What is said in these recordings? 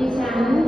陛下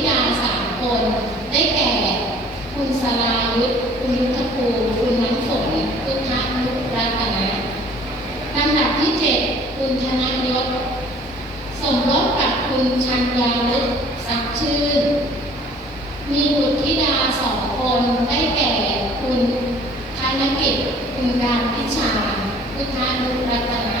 บุญรัตนา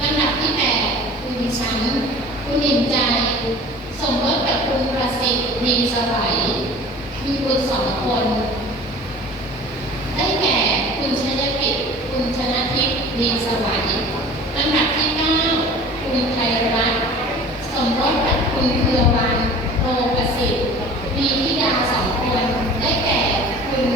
ลำดับที่แปดคุณชั้นคุณเห็นใจ สมรสกับคุณประสิทธิ์ดีสไบมีบุตรสองคน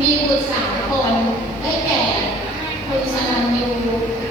มีบุตรสามคน ได้แก่ คุณสนันยู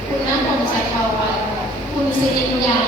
คุณน้ำพงศ์สายทวัฒคุณสิริญา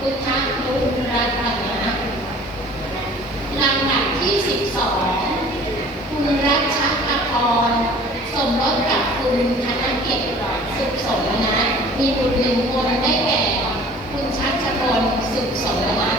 คุณทักลุณรัตนะลำดับที่สิบสองคุณรัชตะพรสมรสกับคุณธนกิจสุขสมนะ มีบุตรหนึ่งคนได้แก่ คุณชัชพลสุขสมนะ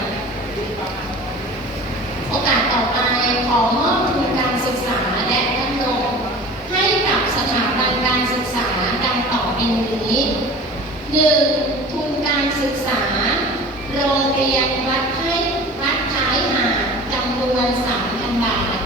โอกาสต่อไปขอมอบทุนการศึกษาและ กับสถาบันการศึกษาดังต่อไปนี้ 1. ทุนการศึกษา โรงเรียนวัดให้วัดท้ายหาจำนวน3,000 บาท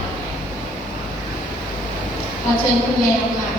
ขอเชิญคุณแมวค่ะ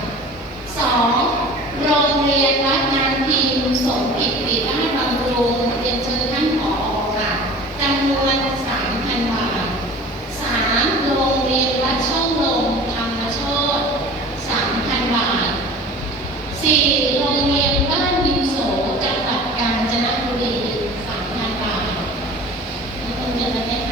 2. โรงเรียนวัดงานพิมพ์สมกิจติราชบำรุงเรียนเชิญท่าน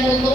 เชิญคุ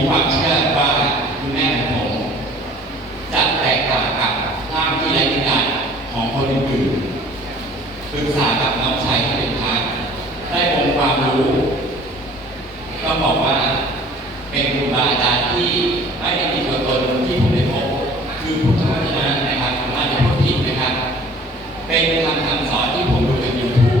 เป็นคำคำสอนที่ผมดูในยูทูบ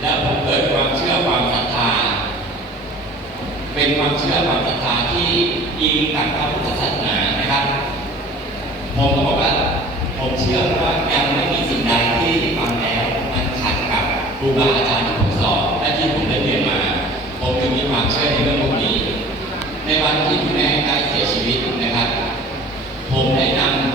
แล้วผมเกิดความเชื่อความศรัทธา เป็นความเชื่อความศรัทธาที่อิงตับพระพุทธศาสนานะครับ ผมก็บอกว่า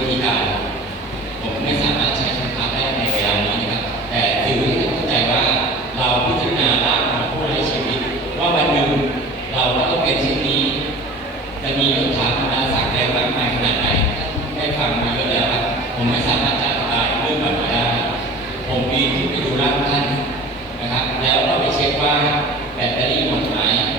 วิธีการผมไม่สามารถ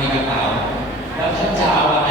มีกระเป๋าแล้วท่านจะเอาอะ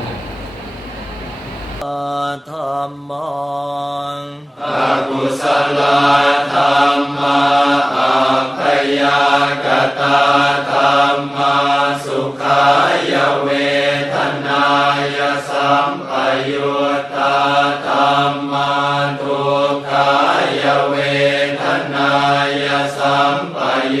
มปโย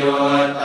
ต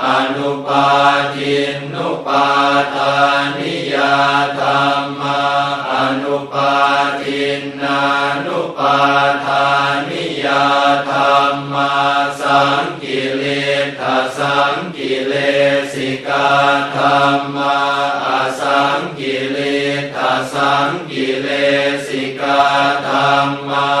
ธัมมา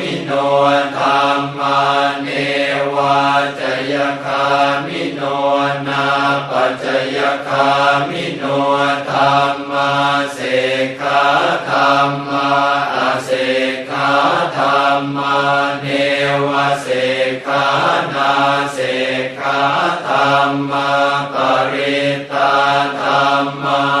มมา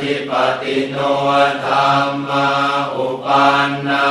ธิปติโนธรรมาอุปนนา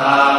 ธา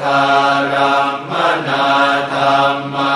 การัมมนาธรรมา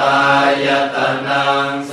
ตายตนังส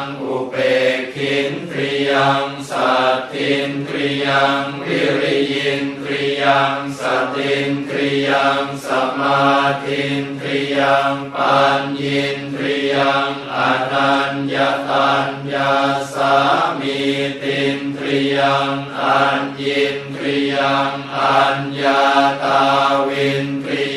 งอุเบกขินทริยังสัตทินทริยังวิริยินทริยังสตินทริยังสมาธินทริยังปัญญินทริยังอนัญญตัญญาสามีตินทริยังอัญญินทริยังอัญญาตาวิน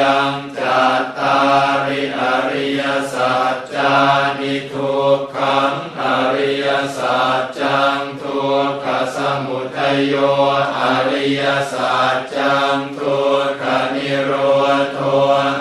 ยังจัตตาริอริยสัจจานิทุกขังอริยสัจจังทุกขสมุทัยโยอริยสัจจังทุกขนิโรธโท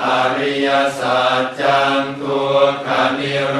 อริยสัจจังทุกขนิโร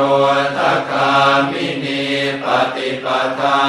ธคามินีปฏิปทา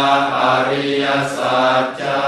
อริยสัจจัง